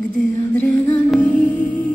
Gdy adrenalin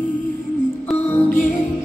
ogień,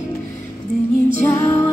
gdy nie działa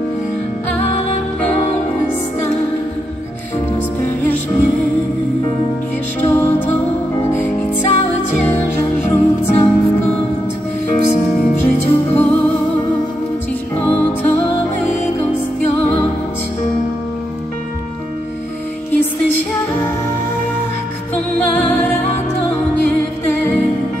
Jesteś jak po maratonie wdech,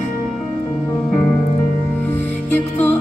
jak po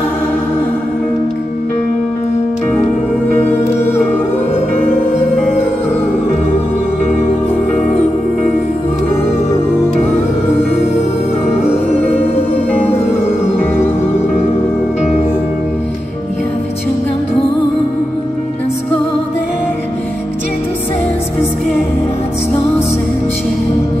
gwiazdy zbierać nosem się.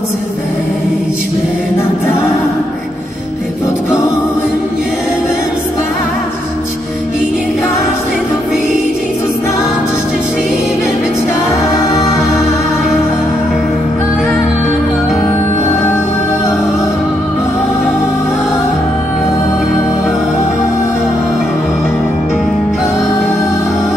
observante, bem Natal.